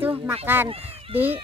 tuh makan di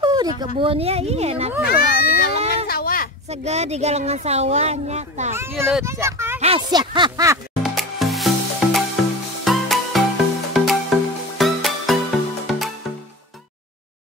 uh di kebun ya iya enak banget di galengan sawah segar di galengan sawah nyata gilut ya Hasya.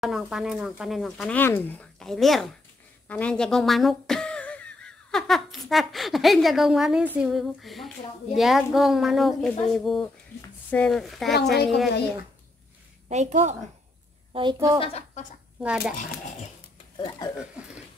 Nong panen, nong panen, nong panen. Kailir. Panen jagung manuk. Lain jagung manis ibu-ibu. Jagung manuk ibu-ibu. Setacan ya. Ya. Raiko. Raiko. Nggak ada.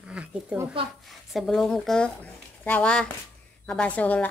Ah gitu. Sebelum ke sawah ngabasuh heula.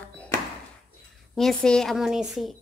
Ngisi amunisi.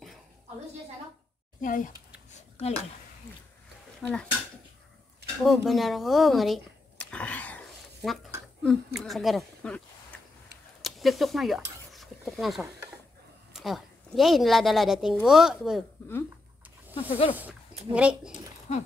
ya ya Oh benar, oh ngeri. Nak, seger. tiktok na ya Tutup nasok. Oh, yain lada-lada tinggu. Bu. hmm masuk dulu Ngeri. hmm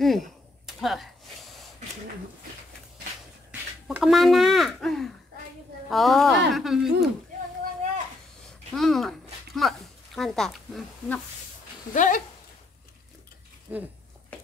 Hmm. Mau ke mana? Oh, hmm hmm mantap. Hmm.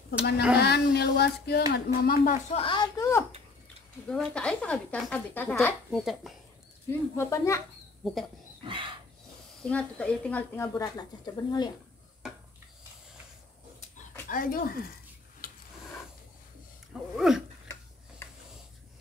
Pemandangan ini luas kieu mama baso aduh. Gawe tak ai sangat bitan kabitan itu, Hmm, bapaknya itu. tinggal tuh ya tinggal tinggal berat lah cah coba tinggal ya. Aduh.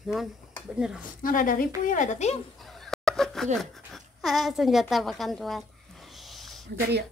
Non, Bener. Nggak ada ripu ya ada. Bener. ah, senjata makan tuan. Jadi ya.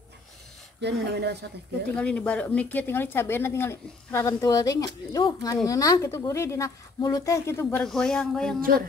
Jangan namanya bahasa teh. Kieu tinggal ini baru niki tinggal cabena tinggal rarentul teh nya. Duh, ngan ngeunah kitu gurih dina mulut teh kitu bergoyang-goyang. Hancur.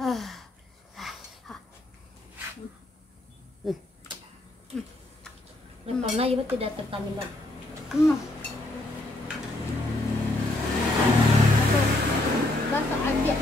Ah. Karena ibu tidak tertambah. Hmm. Bahasa aja.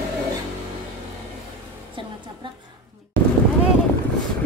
Sangat caprak.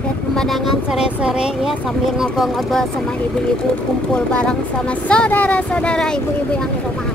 Lihat pemandangan sore-sore ya sambil ngobrol-ngobrol sama ibu-ibu kumpul bareng sama saudara-saudara ibu-ibu yang di rumah.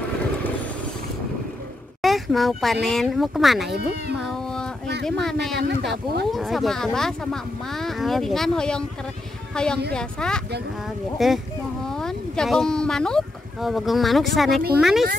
Eh mau panen mau ke mana ibu? Mau ini mana yang gabung Oh, sama gitu. abah sama emak Oh, ngiringan hoyong ker- hoyong biasa. Oh gitu. Mohon jagung manuk. Oh bagong manuk sanek manis.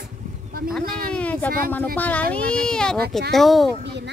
Aneh, jagung manuk mah lali. Oh gitu.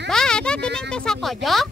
Bah, ada gening teh sakojok.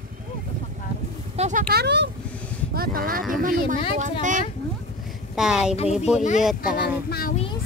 Teh sakarung. Wah, telah di mana teh. Tah ibu-ibu iya tah. mawis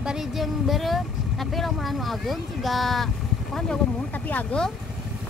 bari jeung beureuh tapi lamun anu ageng ciga kan jago mung tapi ageng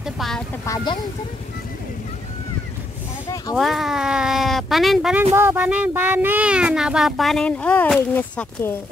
tepa tepajang cenah Wah panen panen bo panen panen abah panen euy nyesak ye.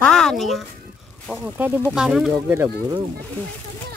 Panen ya. Oh kayak dibuka Hejo ge da burung.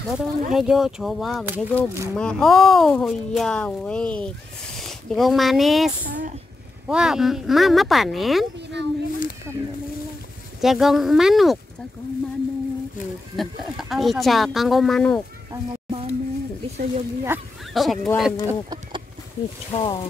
Baru hejo coba hejo. Oh iya we. Jagung manis. Wah, mama panen jagung manuk. jagung manuk Ica kanggo manuk. kanggo manuk bisa Sagua manuk. Ica.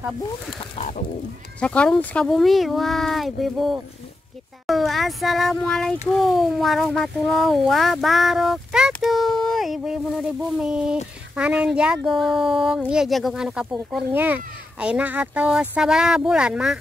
kabum sakarung Sekarang Sukabumi. Wah, ibu-ibu kita. Assalamualaikum warahmatullahi wabarakatuh. Ibu-ibu nu di bumi panen jagung. Iya jagung anu kapungkurnya. Aina atau sabaraha bulan, Mak?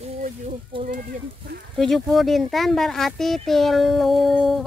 70 dinten 70 dinten berarti tilu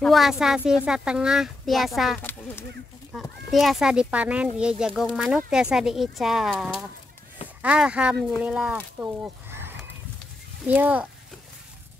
dua sasi setengah tiasa 10 dinten tiasa dipanen iya jagung manuk tiasa diica Alhamdulillah tuh. Yuk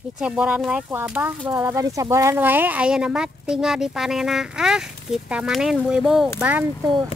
diceboran wae ku abah balaba diceboran wae aya nama tinggal dipanena. Ah kita manen bu ibu bantu.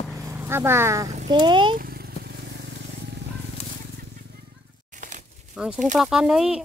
Abah oke? Langsung kelakan deui.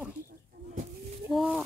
Wah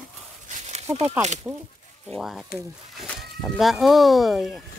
sampai kali tuh wah tuh lega euy. Nggak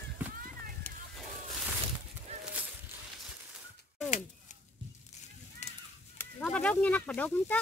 bedog nyenak bedog minta.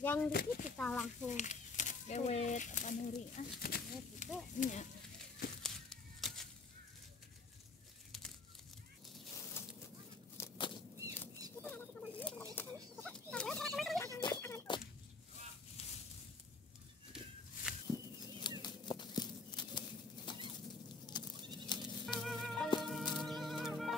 Yang dikit kita langsung. gewet apa nuri ah gitu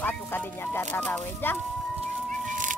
Sok atuh kadinya data rawejang.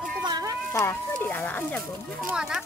Aku mana? Tah, di dalam jago. Kamu anak?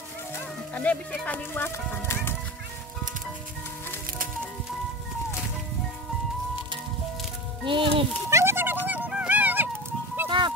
Ada bisa kaliwat. Nih. Stop.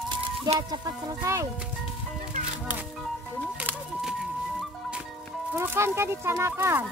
Biar cepat selesai. Bukan kan dicanakan.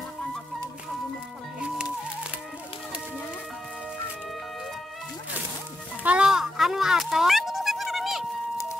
Anu atau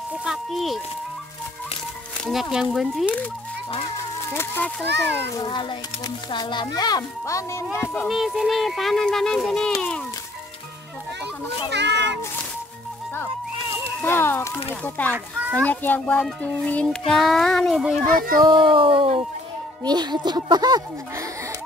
di kaki. Banyak yang bantuin. Cepat selesai. Waalaikumsalam. Ya. Panen Ya, sini sini. Panen panen sini. Sok mau ikutan. Banyak yang bantuin kan ibu-ibu tuh. Biar cepat.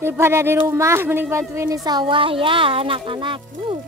Daripada di rumah mending bantuin di sawah ya anak-anak. uh.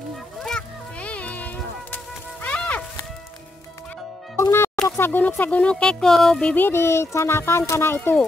Ke ke bibi dicanakan karena itu.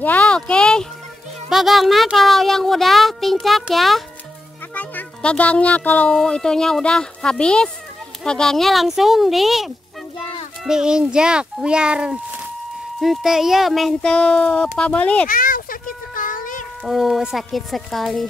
Ya oke. Gagangnya kalau yang udah tincak ya. Gagangnya kalau itunya udah habis gagangnya langsung di diinjak biar ente ya meh ente pabelit sakit sekali. Oh sakit sekali.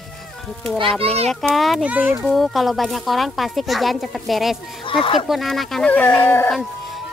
Itu rame ya kan ibu-ibu. Kalau banyak orang pasti kerjaan cepet beres. Meskipun anak-anak ini bukan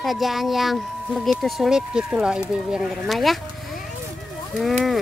kerjaan yang begitu sulit gitu loh ibu-ibu yang di rumah ya hmm.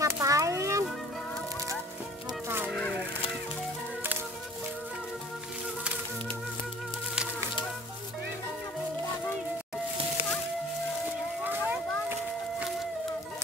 Ngapain? Ngapain?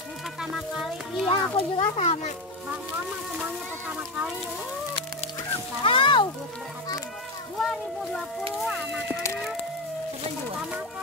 Ini pertama kali. Iya, aku juga sama. Bang Mama semuanya pertama kali. Wow. 2020 anak-anak pertama kali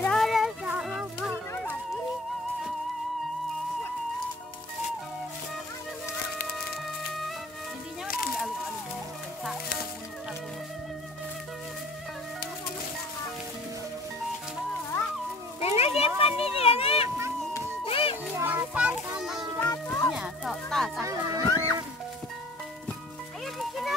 Gracias.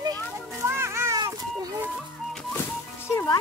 我爱你还七十是吗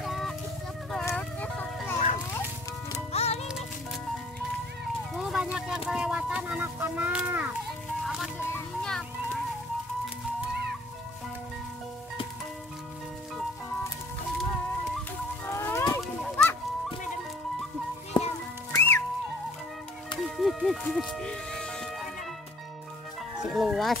si luas.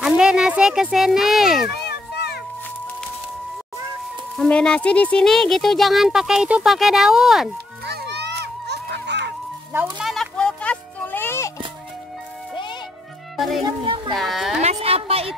Ambil nasi ke sini. Ambil nasi di sini gitu jangan pakai itu pakai daun.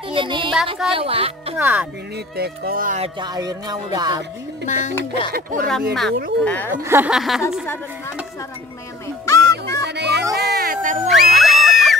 Nenek? Bakar ikan. Ini teko aja airnya udah habis. Mangga kurang makan. Sasarangan sarang nenek. Ayo sadayana taruhan.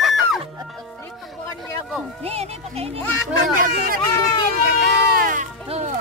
Ini kebun jagung. Nih, ini pakai ini. Kebun jagung tunjukin kakak. Tuh.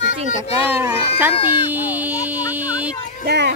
Kucing kakak. Cantik. dah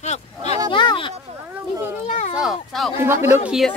ya di ya Sok. Tiba kedok kieu.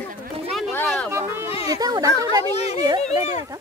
kita udah tuh udah di ya udah di atas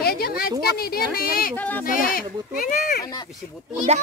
Ya jeung acan nih dia nek. Nek. Bisa butuh. Udah.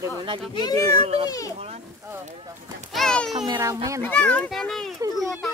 Dengan aja dia di lapangan. Kameramen. kita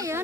ya,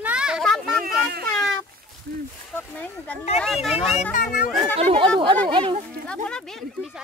Aduh, aduh, aduh, aduh.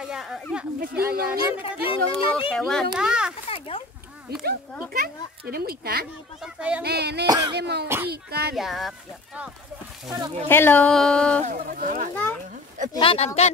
Ya. Itu ikan? Jadi mau ikan? Mau ikan. Hello. Kan, kan,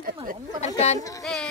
kan.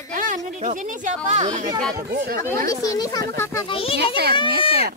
Ah, nu di sini siapa? aku di sini sama kakak kayak Ngeser, ngeser.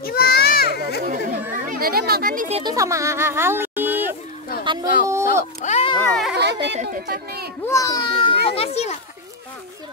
Iwa Dede makan di situ sama Aa Ali. Makan dulu. Wah, makasih lah.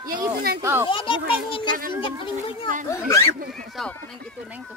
Ya itu nanti. Ya dia pengen nginjak limbunya. Sok, neng itu neng tuh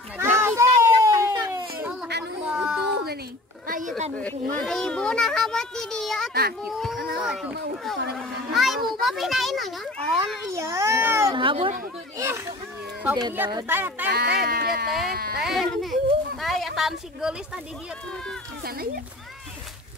Allah Anu utuh gini. Ayo tadi Ibu nah habat di dia tuh bu. Ah ibu kok pindahin aja? Oh iya. Sok iya tuh teh teh teh di dia teh teh. Teh ya tan si gelis tadi dia tuh. Sana ya.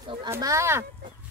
Sok abah.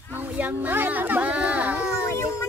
Mau yang mana abah? Oh yang mana?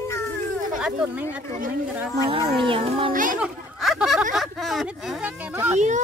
Atur neng atur neng gerak. Mau yang mana? Ayo.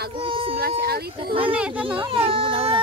Aku di sebelah si Ali tuh. Mana ya sana? Udah udah.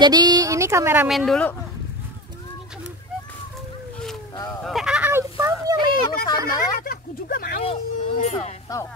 Jadi itu ini kameramen dulu. Aku juga mau. Sok.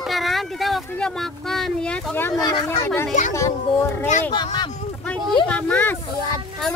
Sekarang kita waktunya makan ya, ya menunya ada ikan goreng. Apa itu ikan mas?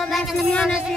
Nasinya nasi.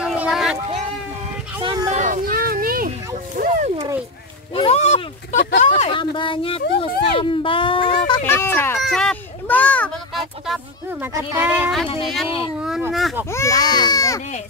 Sambalnya nih, uh, ngeri. Sambalnya tuh sambal kecap. Kecap. Tuh mantap kan. Nah,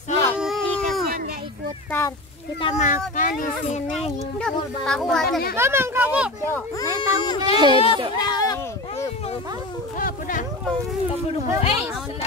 Nanti kasihan nggak ikutan. Kita makan di sini ngumpul tahu aja. Ngomong kamu. Saya tahu Hedo.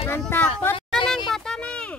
Mantap. Foto neng, foto neng.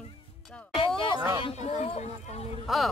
Oh.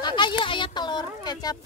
Kakak yuk ayah telur kecap.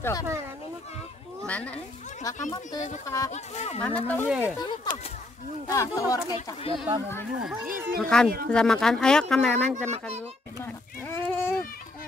Mana nih? Kakak mah tuh suka ikan. Mana tuh? Ah, telur kecap. Makan, kita makan. Ayo kameramen kita makan dulu.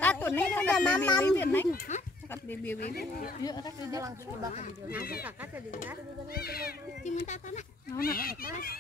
Satu nih udah mamam.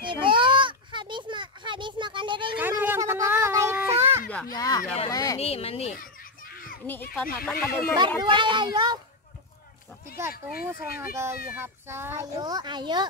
Ibu, habis ma habis makan dari ini mandi sama kakak Kaitsa. Ya, mandi, mandi. Ini ikan mata Berdua ya, yo. Tiga tuh, serang ada Hapsa. Ayo, ayo.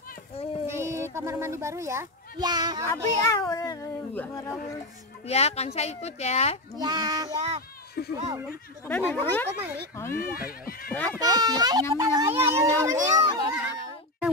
Di kamar mandi baru ya? Ya, tapi ya. Ya, kan saya ikut ya. Ya. Ya. Dan ikut mandi.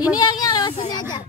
Ini yang lewat sini aja.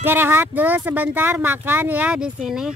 Oke, rehat dulu sebentar makan ya di sini.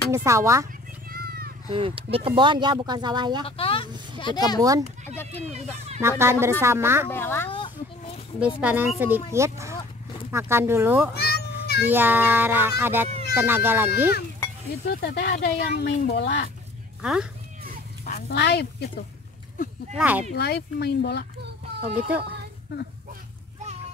Di sawah. Hmm, di kebun ya, bukan sawah ya. Di kebun. Makan bersama. Habis panen sedikit. Makan dulu biar ada tenaga lagi. Itu teteh ada yang main bola Hah? live gitu. live live main bola oh gitu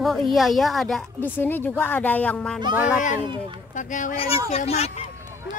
oh iya ya ada di sini juga ada yang main bola tuh ibu-ibu pegawai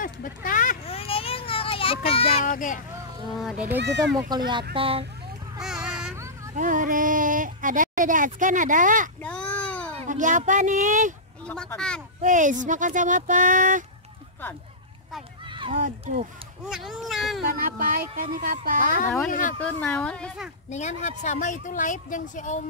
Mas, betah. Bekerja oke oh, dede juga mau kelihatan. Oh, Dede. ada dede Azkan ada? Lagi apa nih? Makan. Wis makan sama apa? Makan aduh. Ikan apa? Ikannya apa Naon itu naon? Dengan hap sama itu live yang si om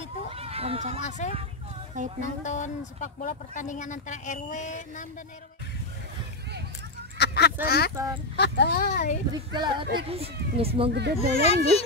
itu om Chan Asep. Live nonton sepak bola pertandingan antara RW 6 dan RW sensor otik Nggak semua gede boleh nih.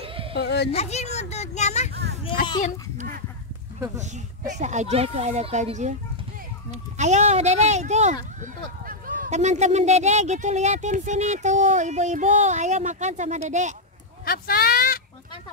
Asin bisa aja ke ada kanji ayo dede itu. Teman-teman dede gitu liatin sini tuh. Ibu-ibu ayo makan sama dede. Hafsa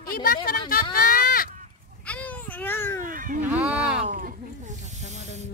Ibas serang kakak.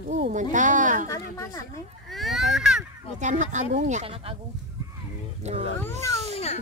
Uh mantap ikan hak agung ya?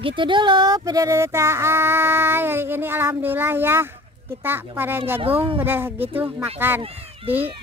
Gitu dulu PDDTA hari ini alhamdulillah ya kita panen jagung udah gitu makan di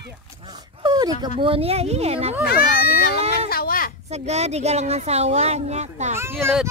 uh di kebun ya. Iya enak banget. Di galengan sawah. Segar di galengan sawah nyata. Gilut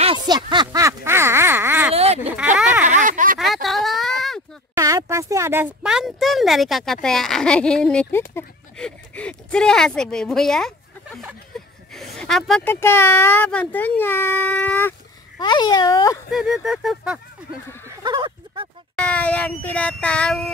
Hasya. Ah, tolong. Ah, pasti ada pantun dari kakak Tea ini. Ciri khas ibu-ibu ya. Apa kakak pantunnya? Ayo. Yang tidak tahu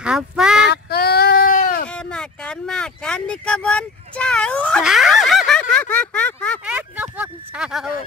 apa? Enakan makan di kebun jauh. eh, kebun jauh.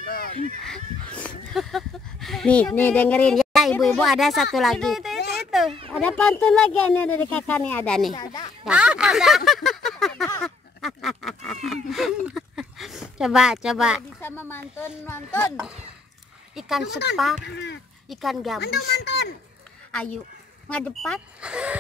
Nih, nih dengerin ya ibu-ibu ada satu lagi. Ada pantun lagi ini dari kakak nih ada nih. coba, coba. bisa memantun mantun Ikan sepak, ikan gabus. Ayu ngajepak,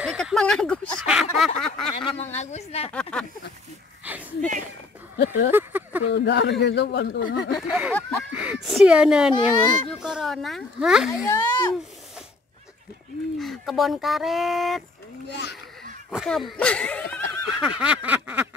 deket mengagus. ini mau ngagus lah Segar gitu pantun. Sianan yang menuju corona Hah? Kebon karet. Ke... Kebon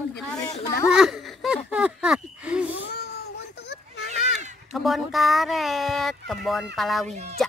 karet, kebon palawija,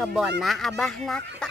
kebona abah nata.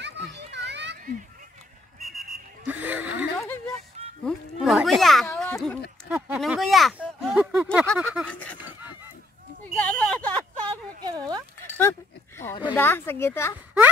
Hmm? Nunggu ya? Nunggu ya? Udah segitu ah?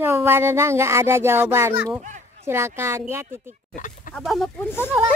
Jawabannya nggak ada jawaban bu. Silakan dia titik. abah mah punten lah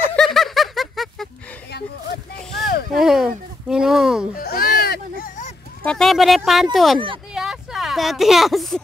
Eh, minum. Teteh bade pantun. biasa Tetiasa.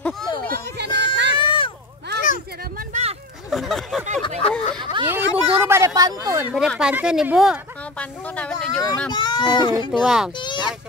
Iya ibu guru pada pantun. Bade pantun ibu. mau pantun apa tujuh enam Eh, tuang.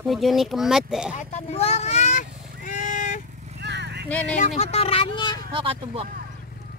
Tujuh nih kemet. nih nih nih Kotorannya. mau katu buang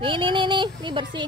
nih nih nih nih nih bersih.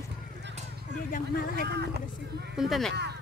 Dia jangan malah itu bersih. Punten ya